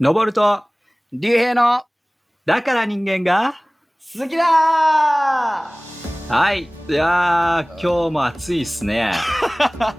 登ると、竜兵のだから人間が、好きだはい。いやー、今日も暑いっすね。ー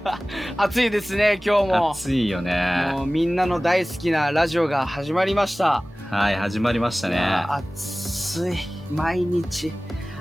暑いですね今日も。暑いよもね。うみんなの大好きなラジオが始まりました。はい、始まりましたね。暑い。毎日。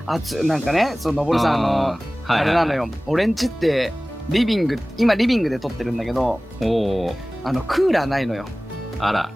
暑い。なんかねそうのぼるさんあの、あれなのよ。俺んちってリビング今リビングで撮ってるんだけどおー、あのクーラーないのよ。あら。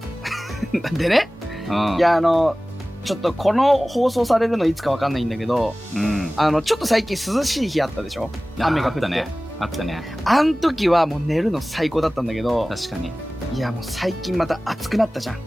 でねうん。いやあのちょっとこの放送されるのいつかわかんないんだけどうん。あのちょっと最近涼しい日あったでしょ？雨が降ってたね。あったね。あん時はもう寝るの最高だったんだけど確かに。いやもう最近また暑くなったじゃん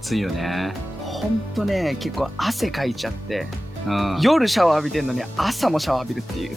暑いよね。ほんとね結構汗かいちゃってうん。夜シャワー浴びてんのに朝もシャワー浴びるっていう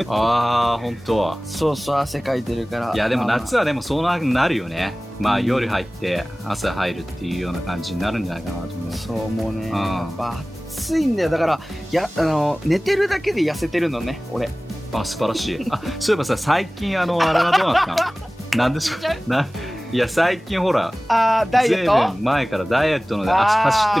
あー、ほんと。そうそう汗かいてるからいや、でも夏ははでもそうなるよね。まあ、うん。夜入って、朝入るっていうような感じになるんじゃないかなと思う。そうもうね。ん。やっぱ暑いんだよ。だからやあの寝てるだけで痩せてるのね俺。あ、素晴らしい。あ、そういえばさ、最近、あの、あれはどうなった？の なんでしょう？な、いや、最近ほら、あーダイエット？前からダイエットのあー。走って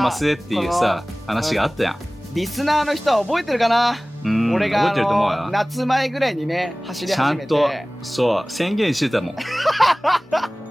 ますっていうさ、話があったやん。リスナーの人は覚えてるかな、うん、俺が覚えてると思うよ。夏前ぐらいにね走りちゃ始めて。んと、そう、宣言してたもん。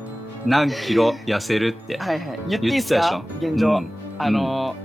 何キロ痩せるって。はいはい。言っていいですか？ょ？現状、うん。あの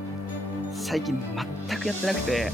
最近全くやってなくて。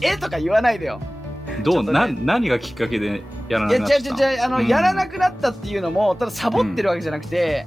え とか言わないでよ。どう、ね。な何がきっかけでやらいや違うなくなった？の違う違うあの、うん。やらなくなったっていうのもただサボってるわけじゃなくて、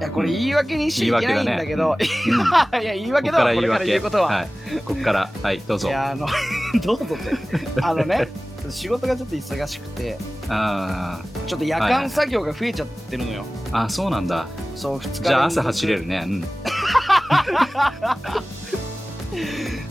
いやこれうん言い訳にしちゃいけないんだけど、うん。うん。いや言い訳だわこれから言うことは、はい。ここから、はい、どうぞ。いやあの どうぞって。あのね仕事がちょっと忙しくてあちょっと夜間作業が増えちゃってるのよ、ーあ、そうなんだ。そう2日じゃあ朝走れるるね。うん。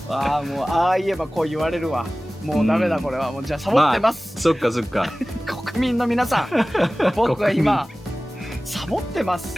ああもうああ言えばこう言われるわ。もうダメだうん。これは。もうじゃあサボってます、そっかそっか。国民の皆さん。僕は今サボってます。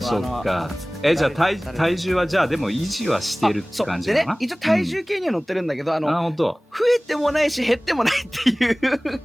そっか。え、じゃあ体体重はじゃあでも維持はしてるって感じかな？でね一応体重計には乗ってるんだけど、あのあ、本当。増えてもないし減ってもないっていう。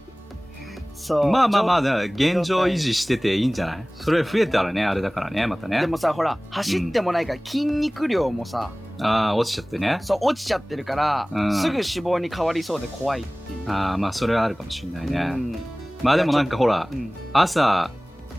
そう。まあまあまあ現状維持してていいんじゃない？それ増えたらね、あれだからね、またね。で。もさほら走ってもないから筋肉量もさ、ああ、落ちちゃってね。そう落ちちゃってるから、うん。すぐ脂肪に変わりそうで怖いっていう。ああ、まあそれはあるかもしれないね。うん。まあでもなんかほらう、ん。朝、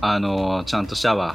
あのーちゃんとシャワー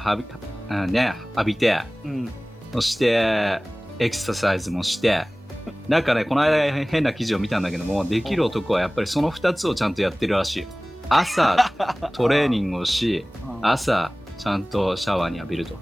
ね、浴びて、うんそして、エクササイズもして、なんかね、この間変な記事を見たんだけども、できる男はやっぱりその2つをちゃんとやってるらしい。朝、トレーニングをし、うん朝、ちゃんとシャワーに浴びると。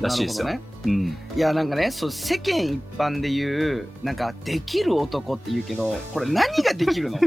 らしいですよなるほうん。いやなんかねそう世間一般で言うなんかできる男って言うけどこれ何ができるの？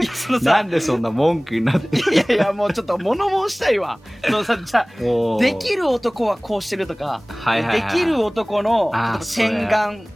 いやそのなさんでそんな文句になっていやいやもうちょっと物申したいわ。そのさじゃあおー。できる男はこうしてるとか、はいはいはい、できる男のあー洗顔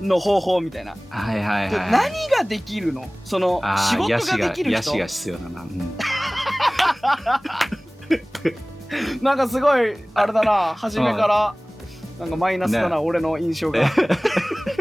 の方法みたいな、はいはいはい。何ができるの？そのあー仕事ができる人。ヤシが必要だな。うん。なんかすごいあれだな初めから。なんかマイナスだな、ね。俺の印象が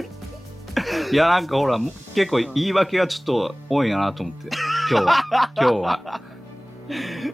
いや、なんかほら、も結構言い訳がちょっと多いかなと思って、今日は。今日は。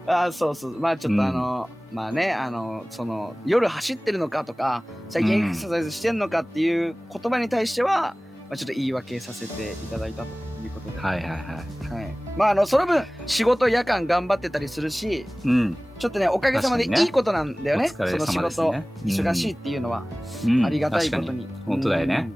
あーそうそう。まあちょっとあの、まあねあのその夜走ってるのかとか最近エクササイズしてんのかっていう言葉に対しては、まあ、ちょっと言い訳させていただいたということで、はいはいはい。はい、まああのその分仕事夜間頑張ってたりするしうん。ちょっとねおかげさまでいいことなんだよね。お疲れ様その仕事、ね忙しいっていうのは、うん。ありがたいことに。本当だよね。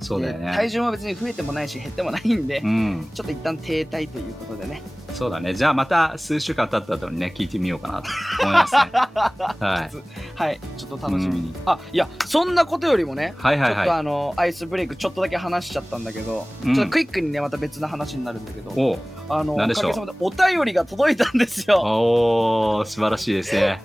そうだよでね。体重も別に増えてもないし減ってもないんで、うん。ちょっと一旦停滞ということでねそうだね。じゃあまた数週間経った後にね、聞いてみようかなと思いますね。はい。はいちょっと楽しみに、あいやそんなことよりもねはいはいちょっとはあのアイスブレイクちょっとだけ話しちゃったんだけど、うんちょっとクイックにねまた別の話になるんだけどい。おうあのおかげ何でしょう？さまでお便りが届いたんですよおー、素晴らしいですね。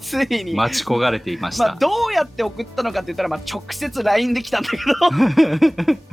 ついに、待ち焦がれていましまあ、た。どうやって送ったのかって言ったら、まあ、直接 LINE で来たんだけど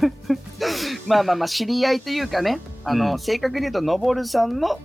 まあまあまあ知り合いというかねあの、うん正確に言うとのぼるさんの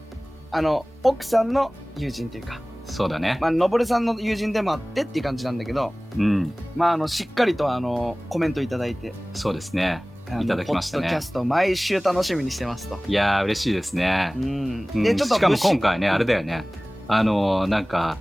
あの奥さんの友人というか。そうだね。まあのぼるさんの友人でもあってっていう感じなんだけど。うん。まああのしっかりとあのコメントいただいて。そうですね。いただきましたね。ポッドキャスト毎週楽しみにしてますと。いやー、嬉しいですね。う。ん、うん。でちょっとしかも今回ね、あれだよね。あのーなんか、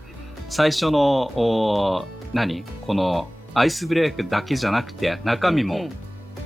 最初のお何？このアイスブレイクだけじゃなくて中身もうん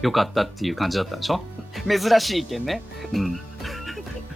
良かったっていう感じだったでしょ、うん珍しい意見ね。うん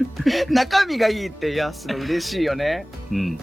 中身がいいっていやすごい嬉しいよね。うん、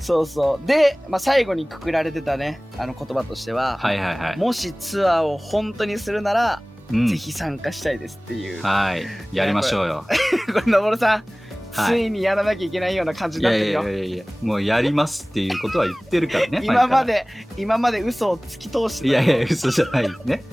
そうそう。で、まあ、最後にくくられてたねあの言葉としては、はいはいはい、もしツアーを本当にするなら、うん。ぜひ参加したいですっていう、はい。やりましょうよ。これのぼるさん、はい。ついにやらなきゃいけないような感じいになってるよ。やいやいやいやもうやりますっていうことは言ってるからね 今まで今まで嘘を突き通していやいや嘘じゃないですね。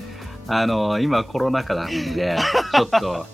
あの今コロナ禍なんでちょっと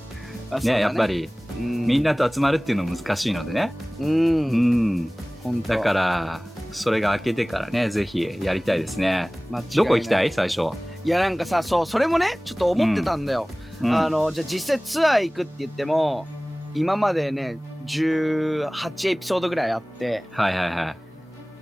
ねやっぱ、りみんなと集まるっていうのは難しいのでね。ううん。ん本当。だからそれが明けてからねぜひやりたいですね。どこ行きたい？最初、いやなんかさそうそれもねちょっと思ってたんだよ、うん。あのじゃあ実際ツアー行くって言っても今までね18エピソードぐらいあって。はいはいはい。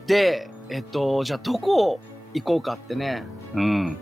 でえっとじゃあどこ行こうかってねうん。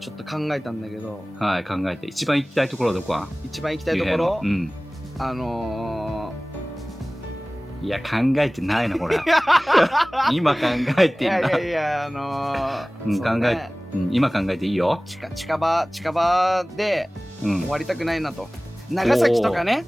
ちょっと考えたんだけど。はい考えて。一番行きたいところはどこ？は一番行きたいところ、うんあのいや考えてないなこれ。ー、今考えいやいてんだやいやあのーうんそうね。うん、今考えていいよ、近近場近場でうん。終、わりたくないなと。長崎とかね。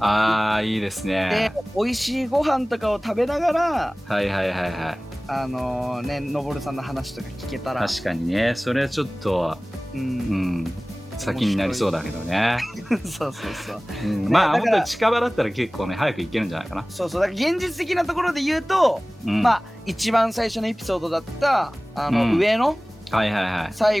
ああいいですでね美味しいご飯とかを食べながらはいはいはいはい。あのねのぼるさんの話とか聞けたら。確かにね。それはちょっとううんん先になりそうだけどね、そうそうそう。うん。ねまあ本当に近場だったら結構ね早く行けるんじゃないかな、そうそう。だから現実的なところで言うと、うん、まあ一番最初のエピソードだったあの、うん。上のはいはいはい。西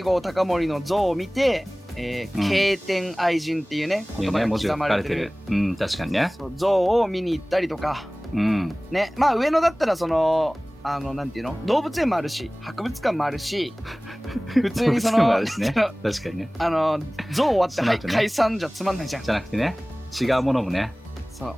郷隆盛の像を見て「えーうん。経典愛人」っていうねい言葉がうね文字が刻まれてる。書かれてる。うん確かにね。そう像を見に行ったりとか。うん。ねまあ上野だったらそのあのなんていうの？動物園もあるし博物館もあるし 普通にそのあるしね。確かにね。あの像終わって、はいね。解散じゃつまんないじゃん。じゃなくてね違うものもね。そう。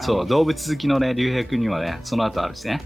そう動物好きのね竜兵君にはねその後あるしね。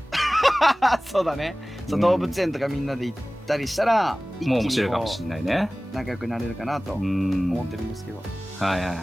そうだね。そう、うん。動物園とかみんなで行ったりしたらもう面白いかもしれないね。う仲良くなれるかなとうん。思ってるんですけど、はいはいはい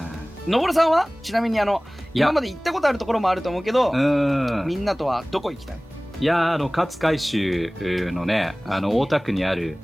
のぼるさんは？ちなみにあの今まで行ったことあるところもあると思うけど、うん。みんなとはどこ行きたい？いやあの勝海舟のねあの大田区にある、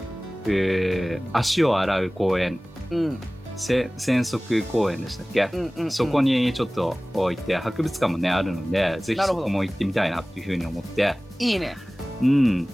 えー足を洗う公園。うん。せ泉足公園でしたっけ、うんうん、うん、そこにちょっと行って博物館もねあるのでぜひそこも行ってみたいなっていうふうに思って。いいね。うん。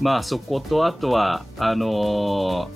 まあそことあとはあの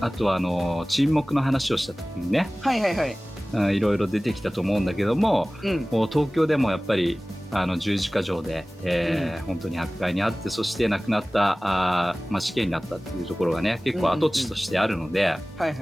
ーあとはあのー沈黙の話をした時にね。はいはいはい。うんいろいろ出てきたと思うんだけどもうん。もう東京でもやっぱりあの十字架上で、えー本当に迫害にあってそして亡くなったあー、まあ、死刑になったっていうところがね結構跡地としてあるので、はいはい。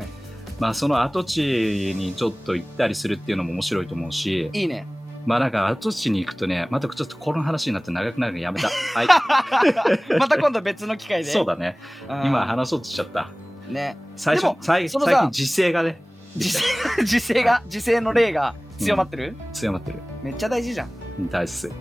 まあ、その跡地にちょっと行ったりするっていうのも面白いと思うしいいね。まあなんか跡地に行くとねまたちょっとこの話になって長くなるのやめた。はい。また今度別の機会で。そうだね。うん今話そうとしちゃった。ね。最初最最近時勢がね。時勢時勢が時勢の例が強まってる、強まってる。めっちゃ大事じゃん大切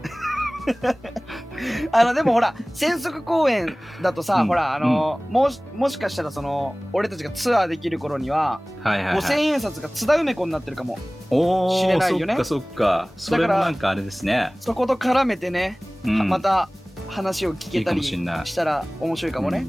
あのでもほら泉足公園だとさ、うん。ほらあの、もしもしかしたらその俺たちがツアーできる頃には、はいはい、五千はい、円札が津田梅子になってるかもおー知れないよね。そっかそっか。それもなんかあれですね、そこと絡めてね、うん、また話を聞けたりしたら面白いかもね、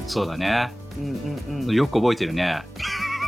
うん。そうだね。うん、うんうん。よく覚えてるね。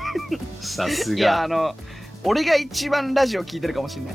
さすいやがあの俺が一番ラジオ聞いてるかもしれない、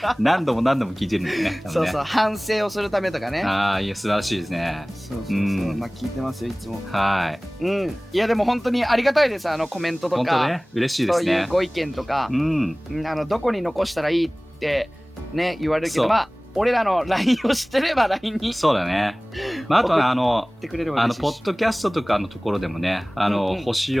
何度も何度も聞いてるんだよねね。そうそう反省をするためとかね。ああいや素晴らしいですね。そうそうそう、うん。まあ聞いてますよいつも。はい。うん。いやでも本当にありがたいですあのコメントとか、ね嬉しいでそういうすねご意見とか。う、ん。うんあのどこに残したらいいってね言われるけどまあ俺らの LINE を知ってれば LINE にそうだね、まあ、あとはあのあのポッドキャストとかのところでもねあの、うんうん。星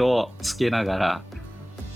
をつけながら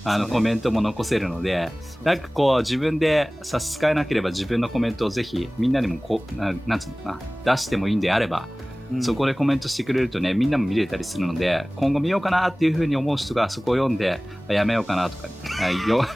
あの、コメントも残せるのでなんかこう自分で差し支えなければ自分のコメントをぜひみんなにもこうななんつうのかな出してもいいんであれば、うん。そこでコメントしてくれるとねみんなも見れたりするので今後見ようかなっていうふうに思う人がそこを読んであやめようかなとか、あよ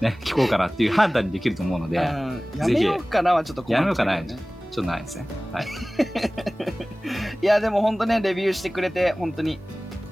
ね、聞こうかなっていう判断にできると思うので、うん。やめようかなはちょっと困っちゃやめようかなちょっとないですね。はい、いやでも本当ねレビューしてくれて本当に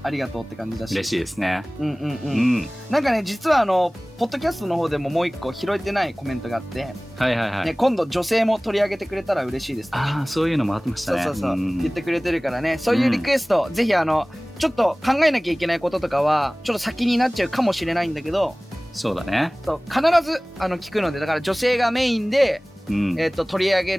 ありがとうって感じだし。嬉しいですね。うんうんう、うん。んなんかね実はあのポッドキャストの方でももう一個拾えてないコメントがあって、はいはいはい、ね、今度女性も取り上げてくれたら嬉しいですとああそういうのもあってましたね。そうそうそう、ん言ってくれてるからね。そういうリクエスト、ぜひあのちょっと考えなきゃいけないこととかはちょっと先になっちゃうかもしれないんだけど。そうだね。そう必ずあの聞くので。だから女性がメインで、うん、えっと取り上げ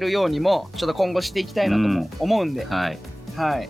るようにもちょっと今後していきたいなとも思うんで、はい。はい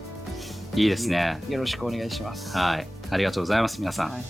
いいですね。よろしくお願いします。はい。ありがとうございます皆さん。はい。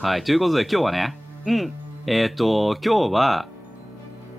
はい、ということで今日はねうん。えっ、と今日は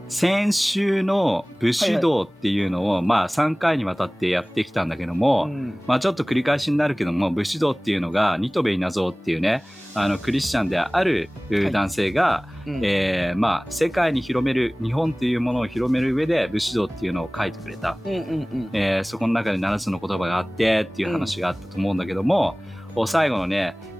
先週の武士道っていうのを、まあ3回にわたってやってきたんだけども、うん。まあちょっと繰り返しになるけども武士道っていうのがニトベイナゾーっていうねあのクリスチャンであるい。男性が、うん。えーまあ、世界に広める日本っていうものを広める上で武士道っていうのを書いてくれた、うんうんうん。えーそこの中で7つの言葉があってっていう話があったと思うんだけども、お最後のね、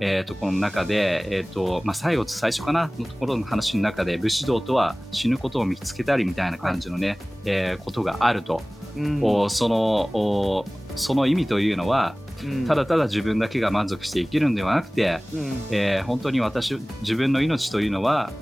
えー、とこの中で、えーとまあ、最後と最初かなのところの話の中で武士道とは死ぬことを見つけたりみたいな感じのね、えーことがあると、うん。おそのおその意味というのはうん。ただただ自分だけが満足して生きるんではなくて、うん。えー本当に私自分の命というのは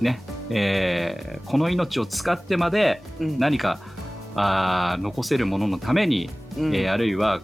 ね、えーこの命を使ってまでうん。何かあー残せるもののために、うん。えーあるいはん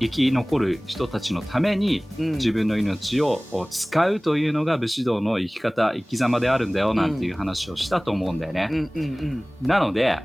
生き残る人たちのためにうん。自分の命をお使うというのが武士道の生き方生き様であるんだよなんていう話をしたと思うんだよね。うんうんうん。なので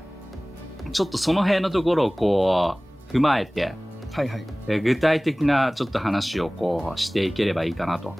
ちょっとその辺のところをこう踏まえてはいはい。えー具体的なちょっと話をこうしていければいいかなと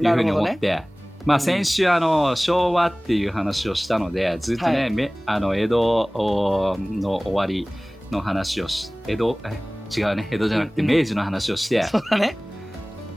いうふうに思って、まあ、うん。先週あの昭和っていう話をしたのでずっとね、はい。めあの江戸おの終わりの話をし江戸え違うね。江戸じゃなくてうんうん。明治の話をして、そうだね。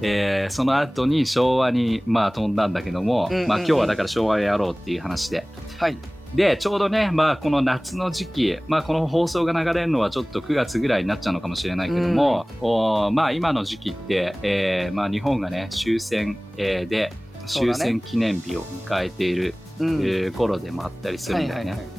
えーその後に昭和にまあ飛んだんだけども、うんうんうん。まあ、今日はだから昭和やろうっていう話で。はいでちょうどね、まあ、この夏の時期、まあ、この放送が流れるのはちょっと9月ぐらいになっちゃうのかもしれないけども、おまあ、今の時期って、えーまあ、日本がね終戦、えーで終戦記念日を迎えている、うん。えー頃でもあったりするんだよね、はいはいは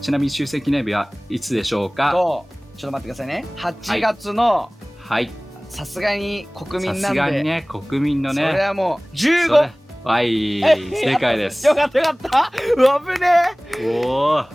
い。ちなみに終戦記念日はいつでしょうか？とちょっと待ってくださいね。8月のはい。さすがに国さ民なんで。すがにね国民のそれねはもうそれ15はい正解です。よかったよかった。うわ危ねおー。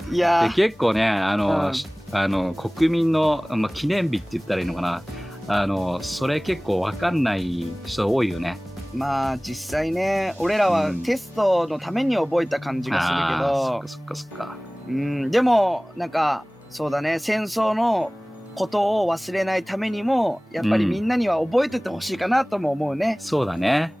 えいやで結構ねあの、うん。しあの国民の、まあ、記念日って言ったらいいのかな。あのそれ結構わかんない人多いよね。まあ実際ね俺らはうん。テストのために覚えた感じがあーすそっかそっかそっか。るけどうん。でもなんかそうだね。戦争のことを忘れないためにもやっぱりみんなには覚えててほしいかなとも思うね、そうだね、うん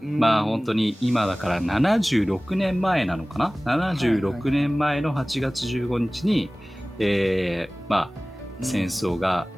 まあ本当に今だから76年前なのかな？はい76年前の8月15日に、えーまあ戦争が、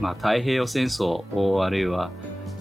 まあ、太平洋戦争おあるいは、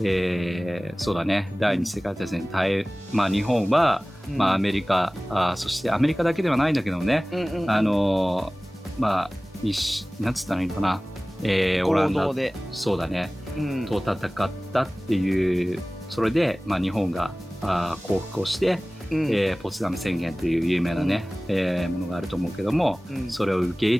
えーそうだね。第二次世界大戦大、まあ、日本は、うん。まあ、アメリカあそしてアメリカだけではないんだけどもね、あのーまあ西なんつったらいいのかな、えーオランダそうだね。うん。と戦ったっていうそれで、まあ、日本があー降伏をして、うん。えーポツダム宣言という有名なね、えーものがあると思うけどもうん。それを受け入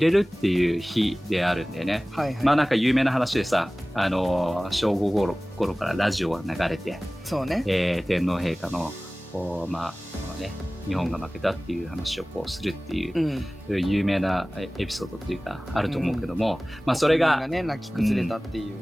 れるっていう日であるんでね、はいはい、まあなんか有名な話でさ、あのー正午頃頃からラジオが流れて、そうね。えー天皇陛下のこう、まあね、日本が負けたっていう話をこうするっていうう、ん。有名なエピソードっていうかあると思うけども、まあそれがね泣き崩れたっていう、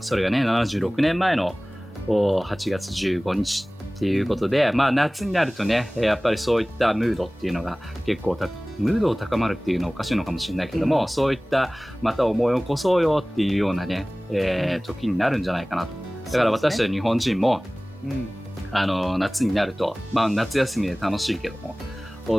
それがね76年前のお8月15日っていうことで、まあ夏になるとねえーやっぱりそういったムードっていうのが結構たムードを高まるっていうのはおかしいのかもしれないけども、うん。そういったまた思い起こそうよっていうようなね、えーうん。時になるんじゃないかなと。だから私たち日本人も、うん。あの夏になると、まあ、夏休みで楽しいけども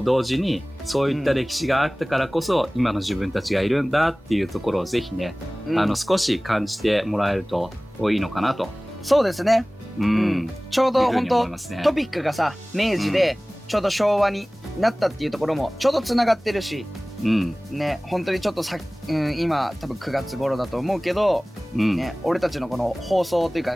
同時にそういった歴史があったからこそ、今の自分たちがいるんだっていうところをぜひね、うん。あの少し感じてもらえるといいのかなと、そうですね。うん。うん。ちょうど本当ね。トピックがさ明治でちょうど昭和になったっていうところもちょうどつながってるしうん。ね本当にちょっとさ、うん、今多分9月頃だと思うけど、うん。ね、俺たちのこの放送というか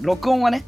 録音はね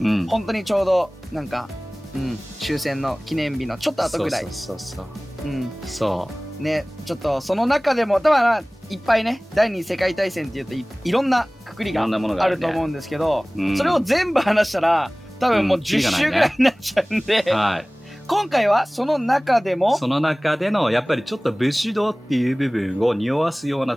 うん、本当にちょうどなんか、うん、終戦の記念日のちょっと後ぐらい。そうそうそうう。ん。そう。そねちょっとその中でもだからいっぱいね第二次世界大戦っていうといいろんなくくりがああると思うんですけど、うん。それを全部話したら多分もううん10キリがないね。週ぐらいになっちゃうんで、はい。今回はその中でもその中でのやっぱりちょっと武士道っていう部分を匂わすような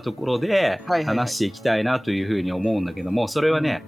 ところで話していきたいなというふうに思うんだけどもそれはね、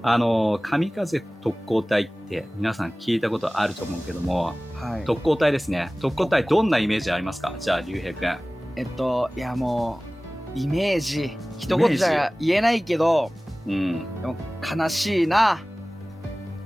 あの神風特攻隊って皆さん聞いたことあると思うけどもはい、特攻隊ですね。特攻隊どんなイメージありますか？じゃあ竜兵君えっといやもうイメージ一言じゃ言えないけどうん。でも悲しいな。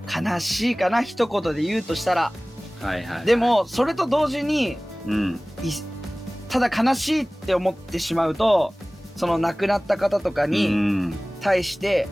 悲しいかな一言で言うとしたら。はいはいでもそれと同時にうん。いただ悲しいって思ってしまうとその亡くなった方とかうにん。対して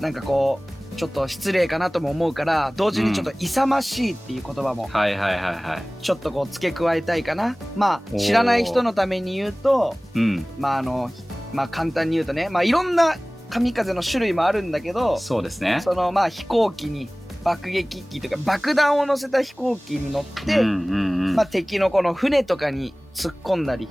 なんかこうちょっと失礼かなとも思うから同時にちょっと勇ましいっていう言葉もはいはいはいはい。ちょっとこう付け加えたいかな。まあ知らない人のために言うとうん。まああのまあ簡単に言うとねまあいろんな神風の種類もあるんだけどそうですね。そのまあ飛行機に爆撃機とか爆弾を乗せた飛行機に乗って、うんうんうん。まあ、敵のこの船とかに突っ込んだり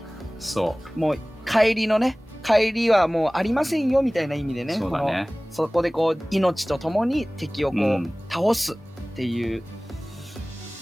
そもう帰りのね帰りはもうありませんよみたいな意味でうねそうだね。このそこでこう命とともに敵をこう、うん。倒すっていう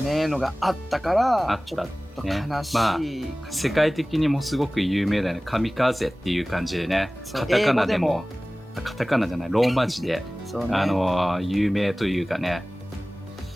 ねのがあったからあったちょっとね悲しい、ま世界的にもすごく有名だよね。神風っていう感じでね。カタカナで英語も。あカタカナじゃないローマ字で、ね。あの有名というかね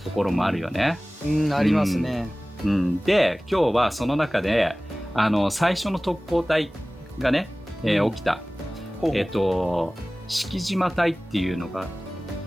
ところもあるよね、うんありますね、うん、で今日はその中であの最初の特攻隊がね、えーうん。起きた、えっ、と敷島隊っていうのが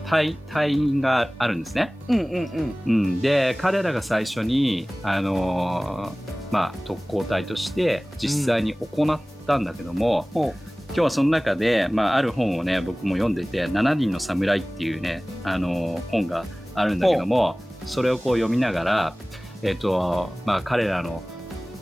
隊隊員があるんですね、うんうんうん。うん、で彼らが最初に、あのーまあ、特攻隊として実際に行ったんだけども、ほ今日はその中で、まあ、ある本をね僕も読んでいて「7人の侍」っていうね、あのー本があるんだけどもそれをこう読みながら、えっとまあ、彼らの、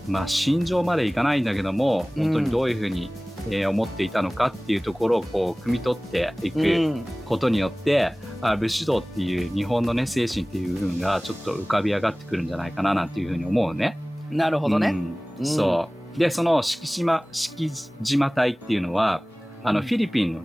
まあ、心情までいかないんだけども本当にどういうふうに、えー思っていたのかっていうところをこう汲み取っていく。ううん。ことによってあ武士道っていう日本のね精神っていう部分がちょっと浮かび上がってくるんじゃないかななんていうふうに思うね。なるほどね、うん。うん。そう。でその敷島敷島隊っていうのはあのうん。フィリピンの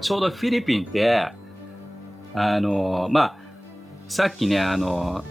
ちょうどフィリピンってあのまあさっきねあの、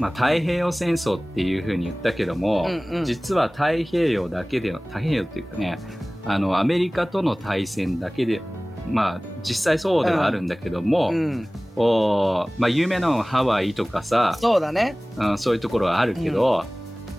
まあ、太平洋戦争っていうふうに言ったけども、うんうん。実は太平洋だけで太平洋っていうかねあのアメリカとの対戦だけでまあ実際そうではあるんだけども、うん、おまあ、有名なのはハワイとかさ、そうだね。うん、そういうところはあるけど、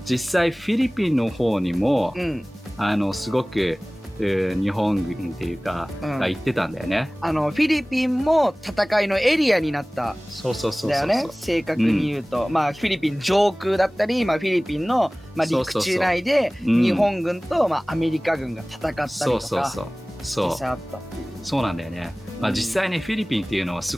実際フィリピンの方にも、うん。あのすごく、えー日本軍っていうか、うん。が行ってたんだよね。あのフィリピンも戦いのエリアになった。そうそうそうだよね。正確に言うと、まあフィリピン上空だったり、まあ、フィリピンの、まあ、陸地内でうん。日本軍と、まあ、アメリカ軍が戦ったりとかそうそうそう。そう。そうなんだよね。まあ、うん。実際ねフィリピンっていうのはす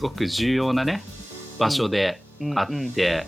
ごく重要なね場所でうん。あって、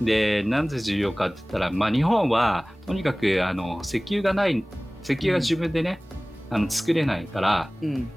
でなぜ重要かって言ったら、まあ、日本はとにかくあの石油がない石油が自分でね、あの作れないからうん。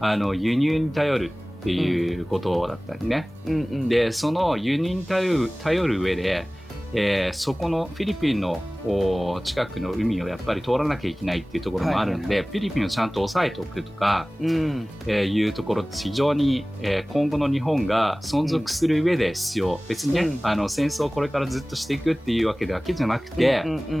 あの輸入に頼るっていうことだったりね、うんうん。でその輸入に頼る頼る上で、えーそこのフィリピンのお近くの海をやっぱり通らなきゃいけないっていうところもあるんで、はいフィリピンをちゃんと押さえておくとか、うん。えーいうところって非常に、えー今後の日本が存続する上で必要、別にね、うん。あの戦争をこれからずっとしていくっていうわけだけじゃなくて、うん。うんうん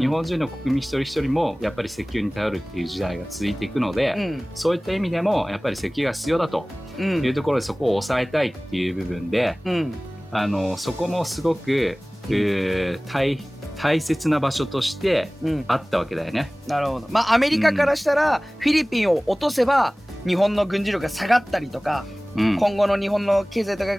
日本人の国民一人一人もやっぱり石油に頼るっていう時代が続いていくので、うん。そういった意味でもやっぱり石油が必要だとうん。いうところでそこを抑えたいっていう部分でうん。あのそこもすごく、えー大大切な場所としてうん。あったわけだよね。なるほど。まあアメリカからしたら、フィリピンを落とせば日本の軍事力が下がったりとか、うん。今後の日本の経済とか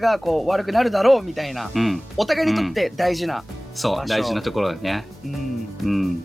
がこう悪くなるだろうみたいなうん、お互いにとって大事な、そう場所。大事なところだね。うん。うん。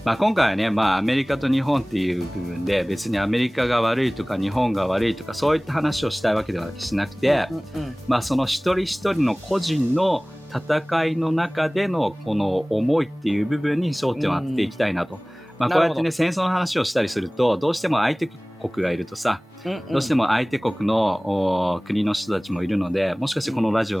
まあ、今回はね、まあ、アメリカと日本っていう部分で別にアメリカが悪いとか日本が悪いとかそういった話をしたいわけではしなくて、うんうん。まあ、その一人一人の個人の戦いの中でのこの思いっていう部分に焦点を当てていきたいなと。まあ、なるほど。こうやってね戦争の話をしたりするとどうしても相手国がいるとさ、うんうん。どうしても相手国のお国の人たちもいるのでもしかしてこのラジオ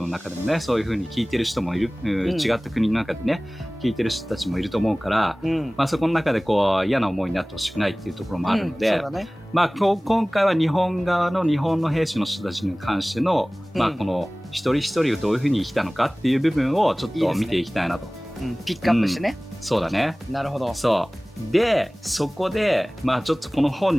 の中でもね、そういうふうに聞いてる人もいる、ううん。違った国の中でね聞いてる人たちもいると思うから、うん。まあ、そこの中でこう嫌な思いになってほしくないっていうところもあるので、うん。ね。まあ、こう今回は日本側の日本の兵士の人たちに関しての、まあ、うん。この一人一人をどういうふうに生きたのかっていう部分をちょっと見ていきたいなと。うんピックアップしてね、そうだね。なるほどそう。で、そこで、まあちょっとこの本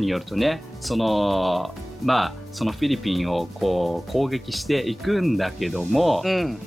によるとね、その、まあそのフィリピンをこう攻撃していくんだけども、うん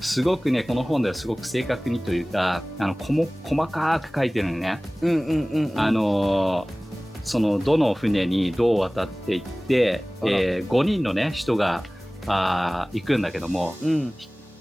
すごくね、この本ではすごく正確にというか、あの、こも細かく書いてるのね。うんうんうんうんあのーそのどの船にどう渡っていって、え5人のね人があー行くんだけども、うん。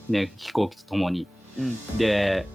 ね、飛行機とともに。うん。で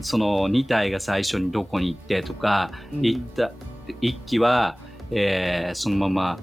その2体が最初にどこに行ってとか、うん。行った1機は、えーそのまま、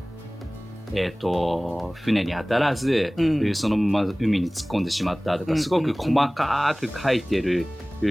えー、と船に当たらず、うん。そのまま海に突っ込んでしまったとか、うん。すごく細かく書いてる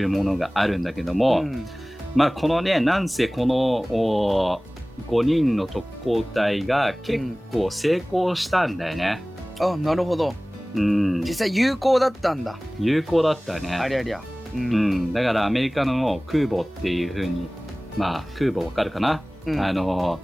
ものがあるんだけども、うん。まあ、このね、なんせこのお5人の特攻隊が結構成功したんだよね。あなるほど。うん、実際有効だったんだ。有効だったあね。りゃりゃ。ううん。ん、だからアメリカの空母っていう風に、まあ、空母わかるかな、うん。あの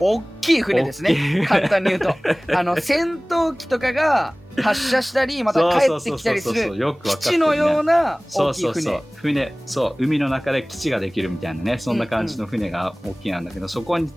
大きい船ですね。簡単に言うと。あの戦闘機とかが発射したりまた帰ってきたりすそうそうそうそうる基地のようなそう大きい船。そうそう船そう海の中で基地ができるみたいなね。そんな感じの船が大きいなんだけど、そこに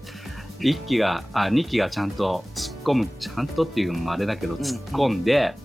1機があ2機がちゃんと突っ込むちゃんとっていうのもあれだけど突っ込んで、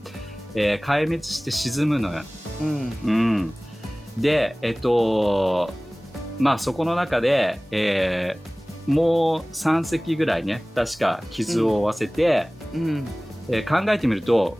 えー壊滅して沈むのよ。うん。うん、でえっとまあそこの中で、えーもう3隻ぐらいね確か傷を負わせて、うん。えー考えてみると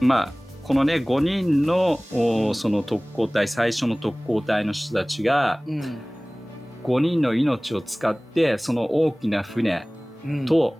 まあこのね5人のおうん。その特攻隊最初の特攻隊の人たちがうん。5人の命を使ってその大きな船うん。と、お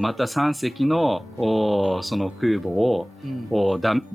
また3隻のおその空母をうん。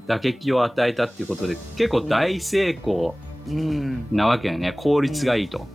打撃を与えたっていうことで結構大成功うん。なわけよね。効率がいいと。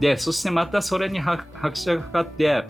でそしてまたそれに拍拍車がかかって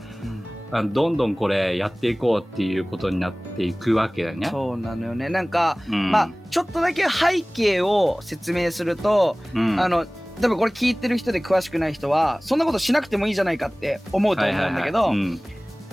あのどんどんこれやっていこうっていうことになっていくわけだよね。そうなのよね。なんか、うん。まあちょっとだけ背景を説明すると、うん。あの多分これ聞いてる人で詳しくない人はそんなことしなくてもいいじゃないかって思うと思うんだけど、はいはいはい。うん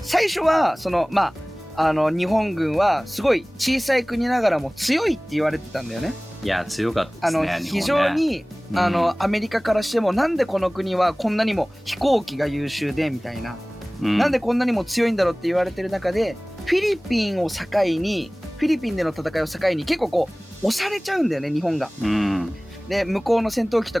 最初はそのまああの日本軍はすごい小さい国ながらも強いって言われてたんだよね。いや強かったあのですね。日本ね非常に、うんあのアメリカからしてもなんでこの国はこんなにも飛行機が優秀でみたいな、うんなんでこんなにも強いんだろうって言われてる中でフィリピンを境にフィリピンでの戦いを境に結構こう押されちゃうんだよね日本が。うんで向こうの戦闘機と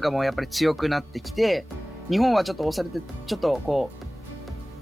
かもやっぱり強くなってきて日本はちょっと押されてちょっとこう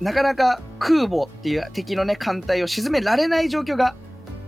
なかなか空母っていう敵のね艦隊を沈められない状況が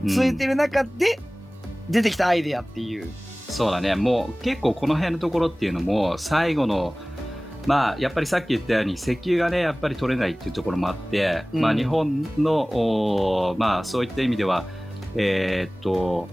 続いてる中で出てきたアイデアっていう。そうだね。もう結構この辺のところっていうのも最後のまあやっぱりさっき言ったように石油がねやっぱり取れないっていうところもあって、うん。まあ日本のおまあそういった意味ではえーっと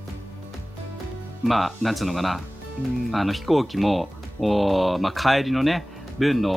まあなんつうのかな。うん。あの飛行機もおまあ帰りのね分の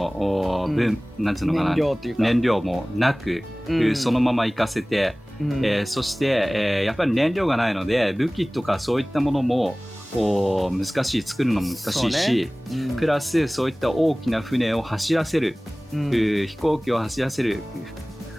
おうん。分なんつうのかな？燃料もなく、うん。そのまま行かせて、うん。えーそして、えーやっぱり燃料がないので武器とかそういったものもこう難しい作るのも難しいし、うん。プラスそういった大きな船を走らせる、うん。えー飛行機を走らせる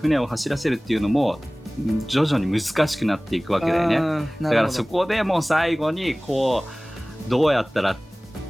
船を走らせるっていうのもうん徐々に難しくなっていくわけだよね。うんだからそこでもう最後にこうどうやったら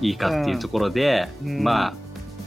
いいかっていうところで、うん。まあ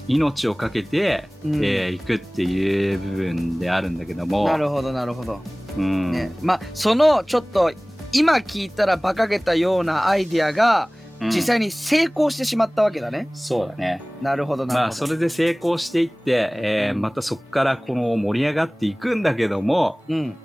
命をかけて、うん。えー行くっていう部分であるんだけども。なるほどなるほど、うん。ね。まあそのちょっと今聞いたら馬鹿げたようなアイデアがうん。実際に成功してしまったわけだね、そうだね。なるほどなるほど、まあそれで成功していって、えーうん。またそこからこの盛り上がっていくんだけどもうん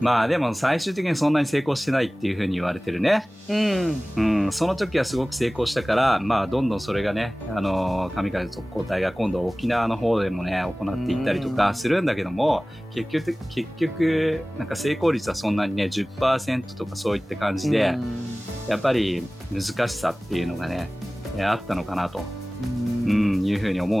まあでも最終的にそんなに成功してないっていうふうに言われてるね、うん。うん、その時はすごく成功したからまあどんどんそれがねあの神風特攻隊が今度沖縄の方でもね行っていったりとかするんだけども結局結局なんか成功率はそんなにね10%とかそういった感じで、うん。やっぱり難しさっていうのがねえーあったのかなと。うん、いうふうに思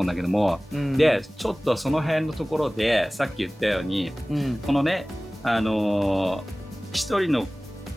うんだけども、うん。でちょっとその辺のところでさっき言ったようにうん。このねあのー一人の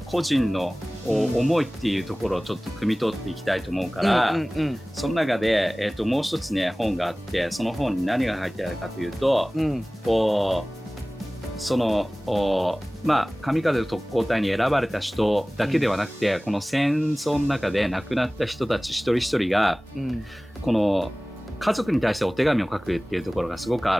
個人の思いっていうところをちょっと汲み取っていきたいと思うから、うんうんその中で、えー、ともう一つね本があってその本に何が入ってあるかというと、うん。こうそのおまあ神風特攻隊に選ばれた人だけではなくて、この戦争の中で亡くなった人たち一人一人がうん。この家族に対してお手紙を書くっていうところがすごくあ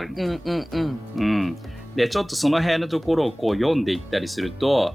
る、うんうんうん。うん、でちょっとその辺のところをこう読んでいったりすると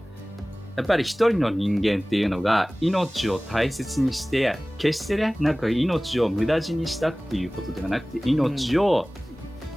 やっぱり一人の人間っていうのが命を大切にして決してねなんか命を無駄死にしたっていうことではなくて命を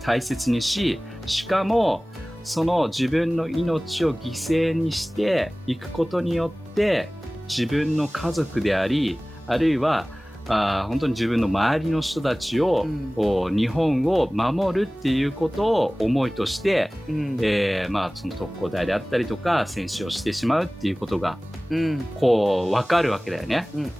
大切にし、しかもその自分の命を犠牲にしていくことによって自分の家族でありあるいはあー本当に自分の周りの人たちを、うん。こう日本を守るっていうことを思いとして、うん。えーまあ、その特攻隊であったりとか戦死をしてしまうっていうことがうん。こう分かるわけだよね。うん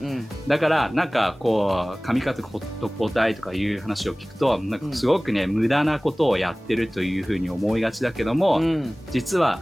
うん。だからなんかこう上方特攻隊とかいう話を聞くとなんかすごくね、無駄なことをやってるというふうに思いがちだけども、うん。実は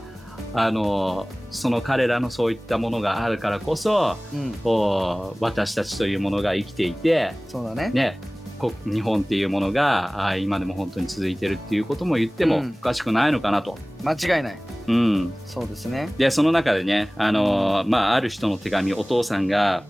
あのその彼らのそういったものがあるからこそうん。こう私たちというものが生きていてそうだね。ね、こ日本っていうものがあ今でも本当に続いてるっていうことも言ってもうん。おかしくないのかなと。間違いない。うん、そうですね。でその中でね、あのーまあ、ある人の手紙お父さんが、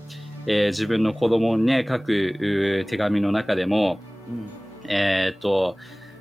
えー自分の子供にね書くうー手紙の中でも、うん。えーっと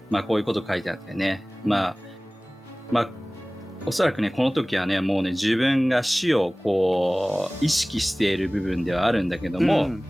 まあ、こういうこと書いてあってね、まあまあ、おそらくねこの時はねもうね自分が死をこう意識している部分ではあるんだけども、うん。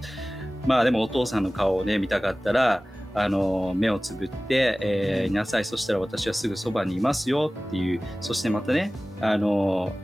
まあでもお父さんの顔をね見たかったらあの目をつぶって、えーいなさい。そしたら私はすぐそばにいますよっていうそしてまたねあの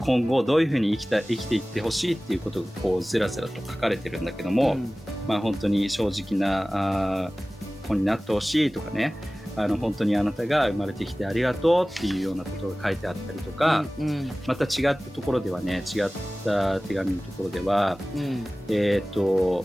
今後どういうふうに生きた生きていってほしいっていうことがこうずらずらと書かれてるんだけども、うん。まあ本当に正直なあー子になってほしいとかねあの本当にあなたが生まれてきてありがとうっていうようなことが書いてあったりとか、うんまた違ったところではね違った手紙のところではうん。えっ、と、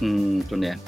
うーんとね、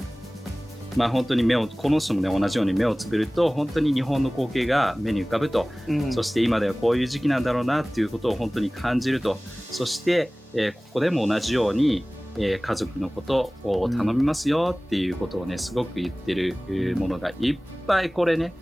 まあ本当に目を、この人もね、同じように目をつぶると、本当に日本の光景が目に浮かぶと、うん。そして今ではこういう時期なんだろうなっていうことを本当に感じると、そして、えーここでも同じように、えー家族のことを頼みますよっていうことをね、すごく言ってるえーものがいっぱいこれね、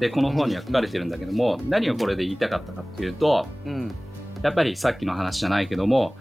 で、この本には書かれてるんだけども、何をこれで言いたかったかっていうと、うんやっぱりさっきの話じゃないけども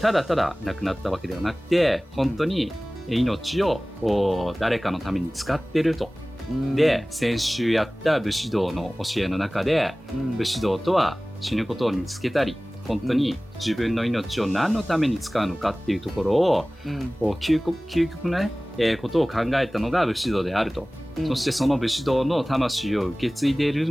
ただただ亡くなったわけではなくて本当に命を誰かのために使ってると。うん。で先週やった武士道の教えの中でうん。武士道とは死ぬことを見つけたり本当に自分の命を何のために使うのかっていうところをうん。究極究極なね、えーことを考えたのが武士道であると。うん。そしてその武士道の魂を受け継いでいる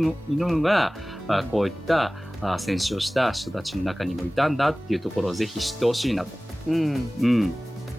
ののが、あこういったあ戦死をした人たちの中にもいたんだっていうところをぜひ知ってほしいなと。うん。うん、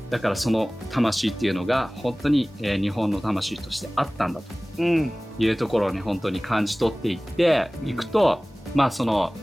だからその魂っていうのが本当に、えー日本の魂としてあったんだと。うん。いうところをね本当に感じ取っていっていくと、まあその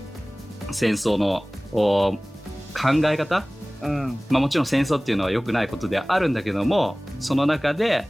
戦争のお考え方？うん。まあ、もちろん戦争っていうのは良くないことではあるんだけどもその中で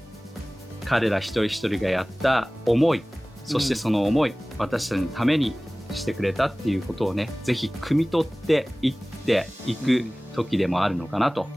彼ら一人一人がやった思いそしてその思い、私たちのためにしてくれたっていうことをねぜひ汲み取っていっていく時でもあるのかなと、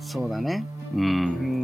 そうだね。うん。う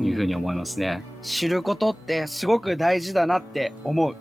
ん。いうふうに思いますね。知ることってすごく大事だなって思う。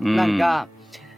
うなん、か、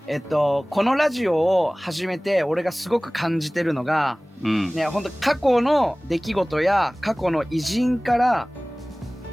えっと、このラジオを始めて俺がすごく感じてるのが、うん。ね、本当過去の出来事や過去の偉人から、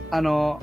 あの、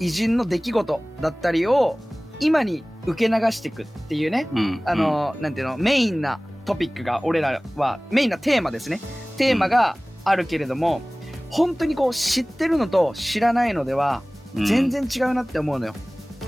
偉人の出来事だったりを今に受け流していくっていうね、うん。あの、なんていうの、メインなトピックが俺らは、メインなテーマですね。テーマがあるけれども、本当にこう知ってるのと知らないのではうん。全然違うなって思うのよ。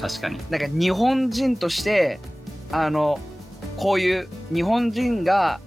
確かに、なんか日本人としてあのこういう日本人が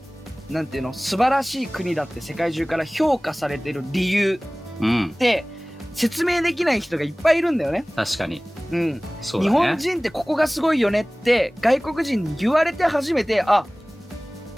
なんていうの素晴らしい国だって世界中から評価されてる理由うん。っ、て説明できない人がいっぱいいるんだよね。確かに。うん、ね。日本人ってここがすごいよねって外国人に言われて初めてあ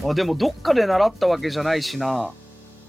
あでもどっかで習ったわけじゃないしな。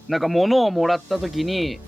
なんか物をもらった時に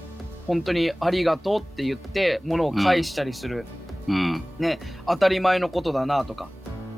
本当にありがとうって言って物を返したりする、うん。当たり前のことだなとか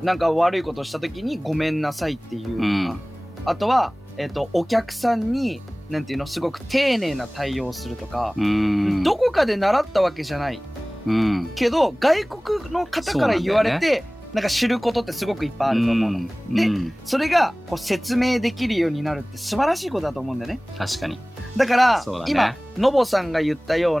なんか悪いことした時にごめんなさいっていう。うん。あとは、えっとお客さんになんていうのすごく丁寧な対応をするとか、うん。どこかで習ったわけじゃない。うん。けど外国の方から言われてなんか知ることってすごくいっぱいあると思うの、ん。でうん。それがこう説明できるようになるって素晴らしいことだと思うんだよね。確かに。だからね。今のぼさんが言ったよう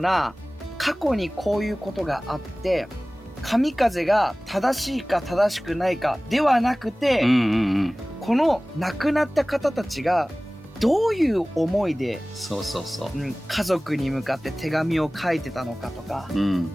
な過去にこういうことがあって神風が正しいか正しくないかではなくて、うんうんうん。この亡くなった方たちがどういう思いで、そうそうそう。うん、家族に向かって手紙を書いてたのかとか、うん。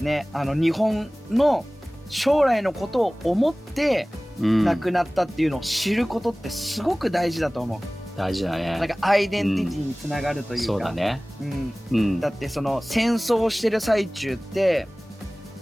ね、あの日本の将来のことを思ってうん。亡くなったっていうのを知ることってすごく大事だと思う。大事だね。なんかアイデンティティにつながるというか。そうだね。うん、うんだ。ってその戦争をしてる最中って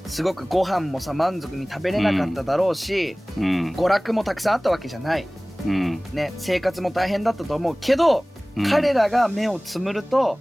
すごくご飯もさ満足に食べれなかっただろうし、うん。娯楽もたくさんあったわけじゃない、うん。ね、生活も大変だったと思うけど、うん彼らが目をつむると、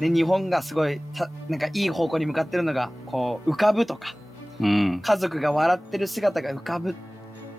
ね、日本がすごいたなんかいい方向に向かってるのがこう浮かぶとかうん。家族が笑ってる姿が浮かぶ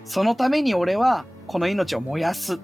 そのために俺はこの命を燃やす、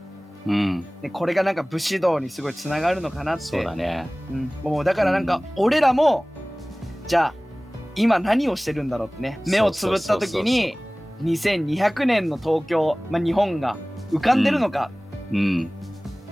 うん。ね、これがなんか武士道にすごいつながるのかなってそうだね。うん、もうだからなんか俺らも、じゃあ今何をしてるんだろうってね目をつぶった時に2200年の東京、まあ、日本が浮かんでるのか、うん。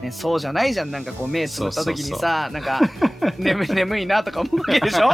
ね、そうじゃないじゃん。なんかこう目つぶった時にさなんか 眠い眠いなとか思うわけでしょ？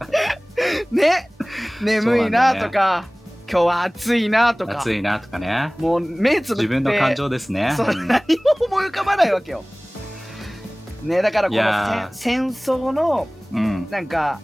ね？眠いなとか、今日は暑いなとか。暑いなとかね。もう目つぶって自分の感情ですね。そう、うん。何も思い浮かばないわけよ。ねだからこの戦戦争のうん。なんか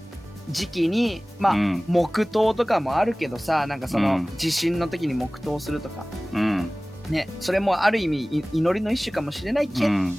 時期にまあ、うん黙祷とかもあるけどさなんかその、うん地震の時に黙祷するとかうん。ねそれもある意味い祈りの一種かもしれないけど、うん。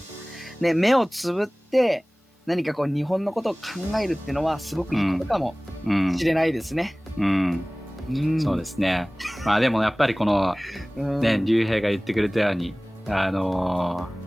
ね目をつぶって何かこう日本のことを考えるっていうのはすごくいいことかもうんし。れないですね。うん。うん、そうですね。まあでもやっぱりこのうんね、竜兵が言ってくれたように、あのー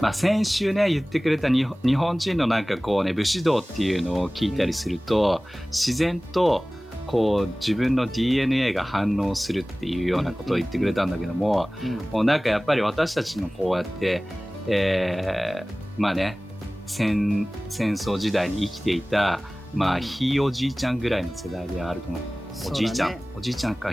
まあ、先週ね言ってくれた日本人のなんかこうね武士道っていうのを聞いたりすると、自然とこう自分の DNA が反応するっていうようなことを言ってくれたんだけども、うんもうなんかやっぱり私たちのこうやって、えーまあね戦戦争時代に生きていた、まあ、うんひいおじいちゃんぐらいの世代であると思う。おじいちゃん、ねおじいちゃんか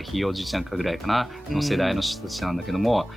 ひいおじいちゃんかぐらいかなうんの世代の人たちなんだけども、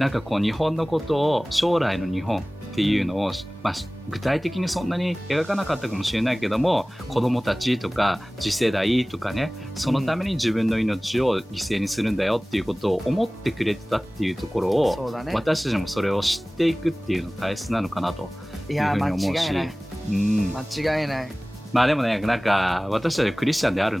なんかこう日本のことを将来の日本っていうのを、まあ、具体的にそんなに描かなかったかもしれないけども子供たちとか次世代とかねそのために自分の命を犠牲にするんだよっていうことを思ってくれてたっていうところを、ね。私たちもそれを知っていくっていうのが大切なのかなというふうに思うし。違いない。うん、間違いない。まあでもねなんか私たちはクリスチャンである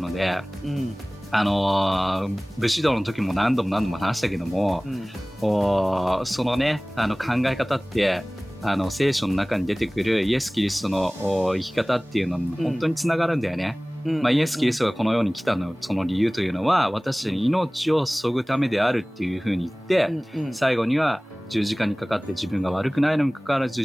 のでうんあのー武士道の時も何度も何度も話したけどもう、ん。おーそのねあの考え方ってあの聖書の中に出てくるイエス・キリストのお生き方っていうのに本当につながるんだよね。うん。まあ、イエス・キリストがこの世に来たのその理由というのは私たちに命を注ぐためであるっていうふうに言って、うんうん。最後には十字架にかかって自分が悪くないのにかかわらず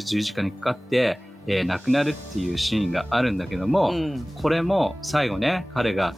十字架にかかって、えー亡くなるっていうシーンがあるんだけども、うん。これも最後ね彼が、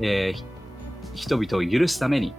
えーひ人々を許すために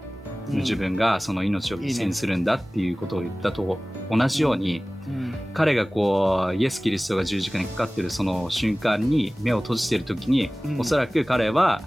うん。自分がその命を犠牲にするんだっていうことを言ったと同じようにうん。彼がこうイエス・キリストが十字架にかかってるその瞬間に目を閉じてる時に、うん。おそらく彼は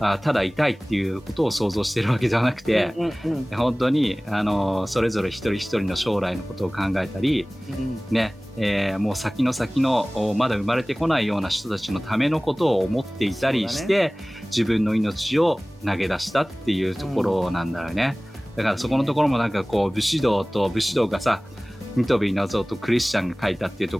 あただ痛いっていうことを想像してるわけではなくて、うんうん本当にあのそれぞれ一人一人の将来のことを考えたり、うんねえーもう先の先のおまだ生まれてこないような人たちのためのことを思っていたりして、自分の命を投げ出したっていうところなんだよね、だからそこのところもなんかこう武士道と武士道がさニトビ謎とクリスチャンが書いたっていうと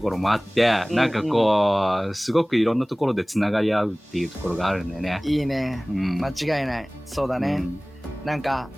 ころもあって、うんなんかこうすごくいろんなところでつながり合うっていうところがあるんだよね。いいね。うん。間違いない。そうだね、うん。なんか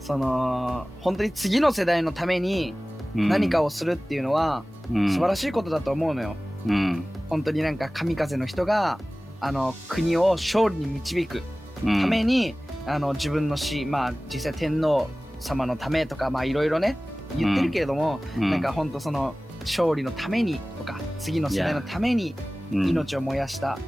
その本当に次の世代のためにうん。何かをするっていうのはうん。素晴らしいことだと思うのよ、うん。本当になんか神風の人があの国を勝利に導くうん。ために、あの自分の死まあ実際天皇様のためとかまあいろいろね言ってるけれども、うん。なんか本当その勝利のためにとか次の世代のためにうん。命を燃やした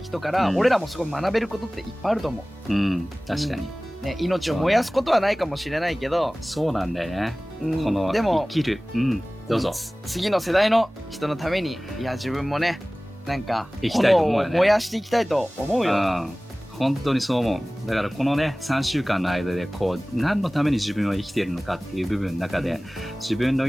人から、うん。俺らもすごい学べることっていっぱいあると思う。ん、確かに、う、ね、命を燃やすことはないかもしれないけど、そうなんだよね、うん。このでも生きる。うん。どうぞ、つ次の世代の人のためにいや自分もねなんか炎を燃やしていきたいと思うよ、うん、本当にそう思う。だからこのね3週間の間でこう何のために自分は生きているのかっていう部分の中で、自分の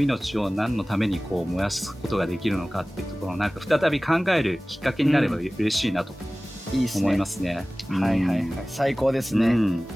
命を何のためにこう燃やすことができるのかっていうところをなんか再び考えるきっかけになればうん。嬉しいなといいっすね。思いますね。はいはいはい。最高ですね、うん。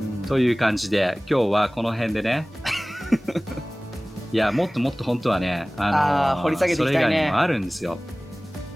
うん。という感じで今日はこの辺でね。いやもっともっと本当はねあのあー掘り下げていきたいね。それ以外にもあるんですよ。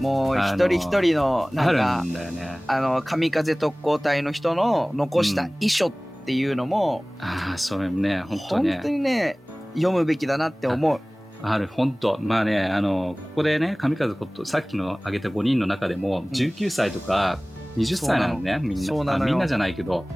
もう一人一人のなあんかね。あの神風特攻隊の人の残した遺書っていうのも、ああそれね。本当本ね当にね読むべきだなって思う。ある、本当。まあね、あの、ここでね、神風こと、さっきの挙げた5人の中でも、19歳とか20歳なのね、みんな。そうなみんなじゃないけど、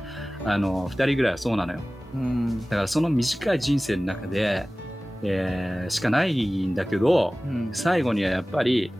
あの、2人ぐらいはそうなのよ。うん。だからその短い人生の中で、えーしかないんだけど、うん。最後にはやっぱり、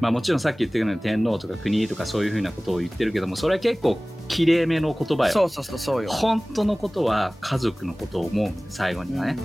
まあもちろんさっき言ってるように天皇とか国とかそういうふうなことを言ってるけども、それは結構綺麗めの言葉よ。そうそうそうそうよ。本当のことは家族のことを思うの最後にはね。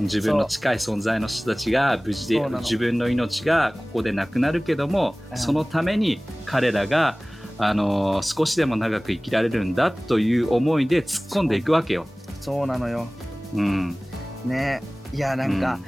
自分の近い存在の人たちが無事で自分の命がここでなくなるけども、うんそのために彼らが、あのー少しでも長く生きられるんだという思いで突っ込んでいくわけよ。そうなのよ。うん、ねいやなんか、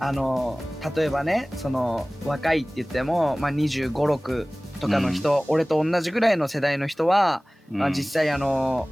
あの例えばねその若いって言っても、まあ、2 5 6とかの人、俺と同じぐらいの世代の人は、うん。まあ、実際あの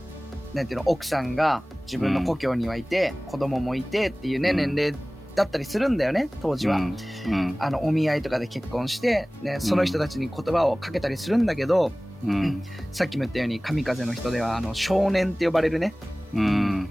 なんていうの奥さんが自分の故郷にはいて、子供もいてっていうね、うん。年齢だったりするんだよね当時は。うん。うん。あのお見合いとかで結婚して、ね、その人たちに言葉をかけたりするんだけど、うん。さっきも言ったように神風の人ではあの少年って呼ばれるね。うん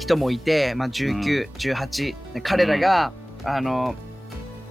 人もいて、まあ、19、18で彼らが、あの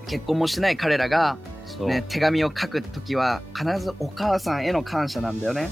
結婚もしてない彼らが、ね、手紙を書く時は必ずお母さんへの感謝なんだよね。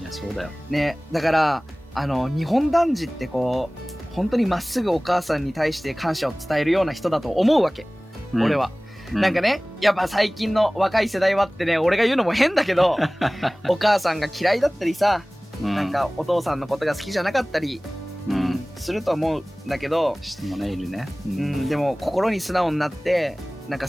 いやそうだよ。ねだからあの日本男児ってこう本当にまっすぐお母さんに対して感謝を伝えるような人だと思うわけ、うん。俺は。なんか、ねやっぱ最近の若い世代はってね俺が言うのも変だけど お母さんが嫌いだったりさ、うん。なんかお父さんのことが好きじゃなかったり、うんすると思うんだけど、人もねいるね。ううん、でも心に素直になってなんか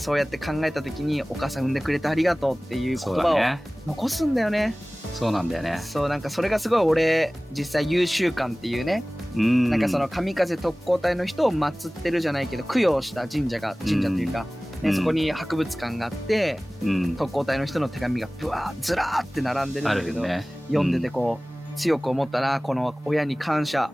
そうやって考えた時にお母さん産んでくれてありがとうっていう言葉を。残すんだよねそうなんだよね。そうなんかそれがすごい俺実際優秀感っていうね、うんなんかその神風特攻隊の人を祀ってるじゃないけど供養した神社が神社というか、ねうんそこに博物館があってうん、特攻隊の人の手紙がぶわーずらーって並んでるんあだけど、ね。読んでてこう強く思ったなこの親に感謝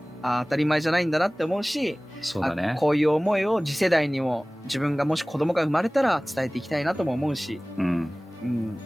あ当たり前じゃないんだなって思うしそうだねあ。こういう思いを次世代にも自分がもし子供が生まれたら伝えていきたいなとも思うし、うん。うん、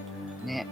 ね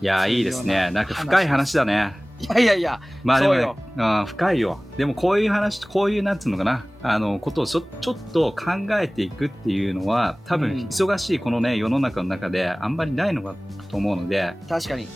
いやいいですね。なんか深い話だね。いやいやいやまあでもねあー深いよ。でもこういう話、こういうなんつうのかな、あの、ことをちょちょっと考えていくっていうのは、多分うん忙しいこのね、世の中の中であんまりないのかと思うので、確かに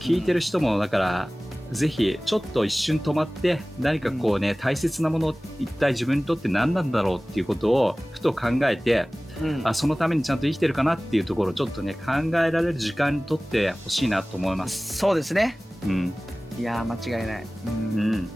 聞いてる人もだから、ぜひちょっと一瞬止まって何かこうね、大切なもの一体自分にとって何なんだろうっていうことをふと考えてうん。あそのためにちゃんと生きてるかなっていうところをちょっとね考えられる時間にとってほしいなと思います。そうですね。うん。いやー間違いない、うん。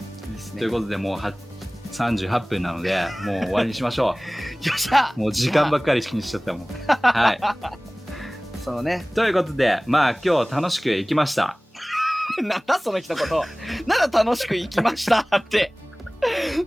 ということでもうは38分なのでもう終わりにしましょ よっしゃ。うもう時間ばっかり気にしちゃったもん。はい、そうね。ということでまあ今日楽しくいきました。なんだその一言。なんだ楽しく行きましたって。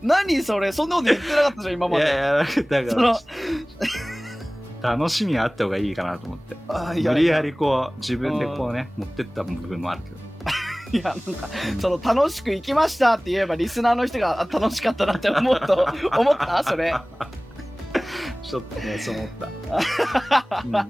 何それ。そんなこと言ってなかったじゃん今まで。いやいやだそから。の。楽しみがあった方がいいかなと思って。無理やりこう自分でこうね持ってった部分もあるけど。いやなんかその楽しく行きましたって言えばリスナーの人があ楽しかったなって思うと思った？それちょっとねそう思った。まあ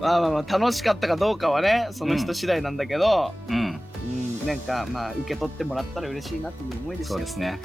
まあまあ楽しかったかどうかはねその人次第なんだけど、うん、うん。なんかまあ受け取ってもらったら嬉しいなっていう思いですよ。そうですね。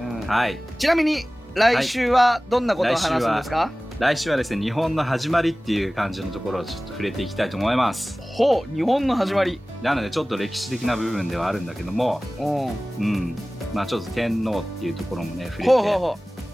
うん。はい。ちなみに来週はどんなことを話すんですか、来週はですね日本の始まりっていう感じのところをちょっと触れていきたいと思います。ほう日本の始まり、なのでちょっと歴史的な部分ではあるんだけども、うん、うん、まあちょっと天皇っていうところもね触れて、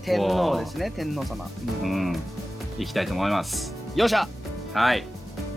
天皇ですね天皇様、ううん。ん、いきたいと思います。よっしゃ。はい。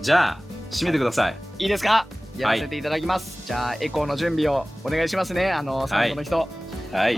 じゃあ締めてください。いいですか？やらせていただきます、じゃあエコーの準備をお願いしますねあの最後の人、はい。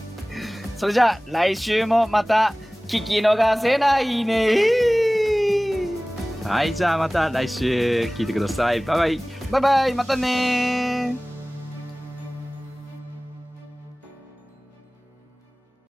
それじゃあ来週もまた聞き逃せないね。はいじゃあまた来週聞いてください。バイバイ。バイバイまたね